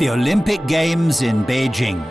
The Olympic Games in Beijing.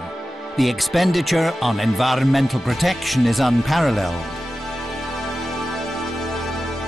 The expenditure on environmental protection is unparalleled.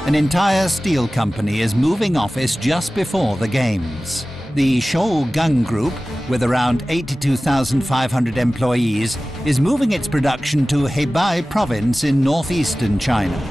An entire steel company is moving office just before the Games. The Shougang Group, with around 82,500 employees, is moving its production to Hebei province in northeastern China.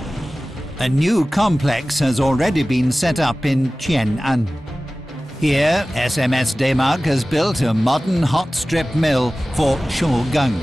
A new complex has already been set up in Qian'an. Here, SMS Demag has built a modern hot strip mill for Shougang.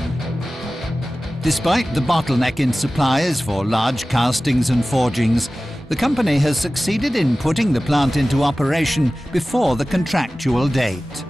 Despite the bottleneck in supplies for large castings and forgings, the company has succeeded in putting the plant into operation before the contractual date.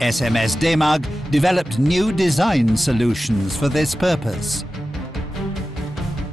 SMS Demag developed new design solutions for this purpose.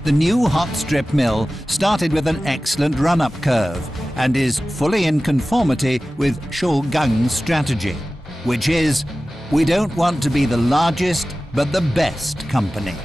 The new hot strip mill started with an excellent run-up curve and is fully in conformity with Shougang's strategy, which is, we don't want to be the largest, but the best company.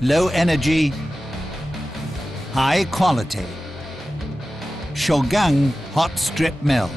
Low energy, high quality. Shougang Hot Strip Mill.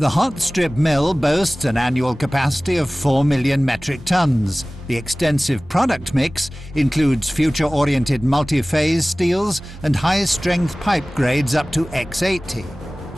The hot strip mill boasts an annual capacity of 4 million metric tons. The extensive product mix includes future-oriented multi-phase steels and high-strength pipe grades up to X80.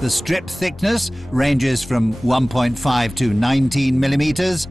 The strip thickness ranges from 1.5 to 19 millimeters,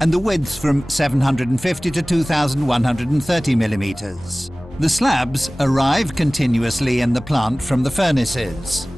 and the width from 750 to 2130 millimeters. The slabs arrive continuously in the plant from the furnaces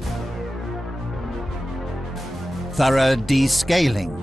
thorough descaling.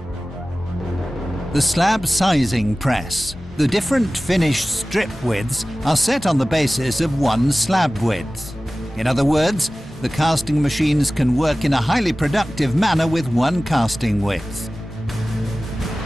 The slab sizing press. The different finished strip widths are set on the basis of one slab width. In other words, the casting machines can work in a highly productive manner with one casting width.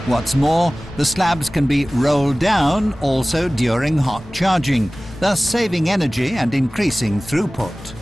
What's more, the slabs can be rolled down also during hot charging, thus saving energy and increasing throughput.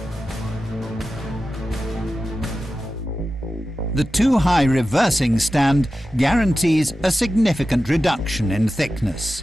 The two-high reversing stand guarantees a significant reduction in thickness.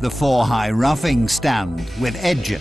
The four-high roughing stand with edger.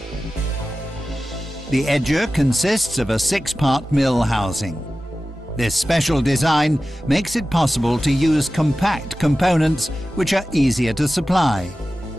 The edger consists of a six-part mill housing. This special design makes it possible to use compact components which are easier to supply.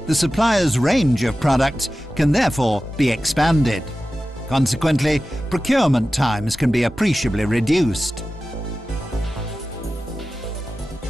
The supplier's range of products can therefore be expanded. Consequently, procurement times can be appreciably reduced.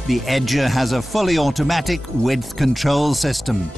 The Edger has a fully automatic width control system.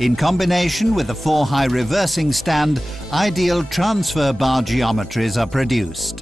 In combination with the four-high reversing stand, ideal transfer bar geometries are produced.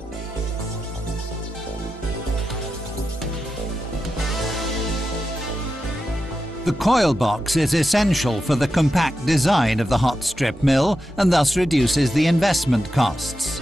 The coil box is essential for the compact design of the hot strip mill and thus reduces the investment costs.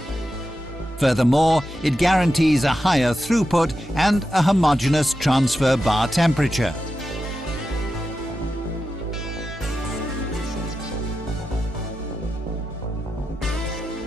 Furthermore, it guarantees a higher throughput and a homogeneous transfer bar temperature.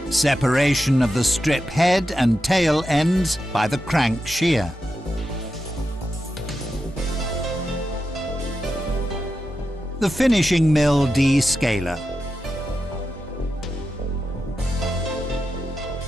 Separation of the strip head and tail ends by the crank shear. The finishing mill descaler.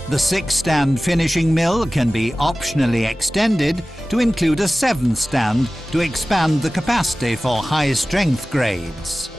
The six-stand finishing mill can be optionally extended to include a seventh stand to expand the capacity for high-strength grades.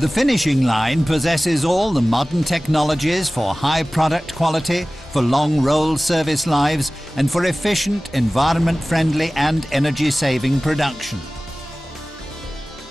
The finishing line possesses all the modern technologies for high product quality, for long roll service lives, and for efficient, environment-friendly and energy-saving production.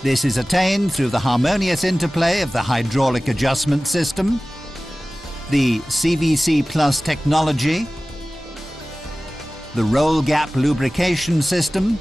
This is attained through the harmonious interplay of the hydraulic adjustment system, the CVC Plus technology, the roll gap lubrication system,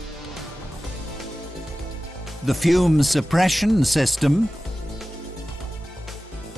the fume suppression system,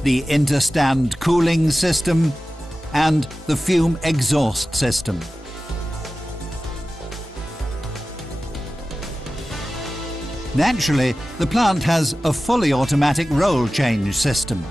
the interstand cooling system, and the fume exhaust system. Naturally, the plant has a fully automatic roll change system.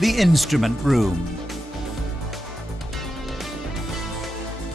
the instrument room.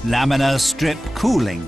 Laminar strip cooling.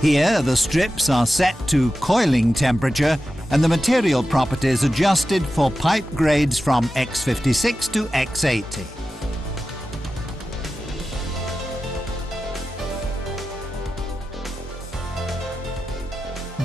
Here the strips are set to coiling temperature and the material properties adjusted for pipe grades from X56 to X80.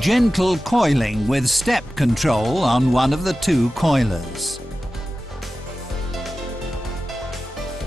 Gentle coiling with step control on one of the two coilers.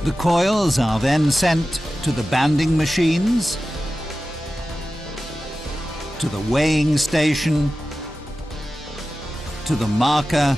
The coils are then sent to the banding machines, to the weighing station, to the marker,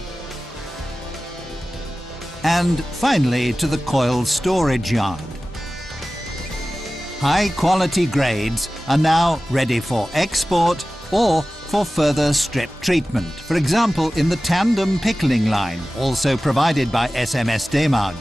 and finally to the coil storage yard. High quality grades are now ready for export or for further strip treatment, for example in the tandem pickling line, also provided by SMS Demag.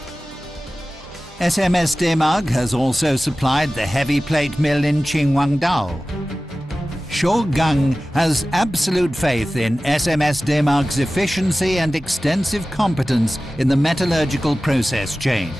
SMS Demag has also supplied the heavy plate mill in Qinhuangdao. Shougang has absolute faith in SMS Demag's efficiency and extensive competence in the metallurgical process chain.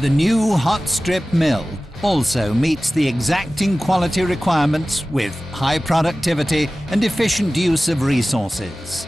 The new hot strip mill also meets the exacting quality requirements with high productivity and efficient use of resources.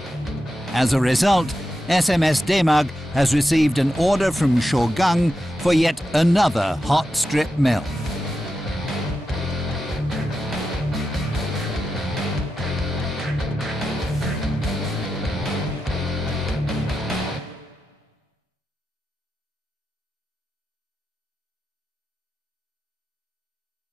As a result, SMS Demag has received an order from Shougang for yet another hot strip mill.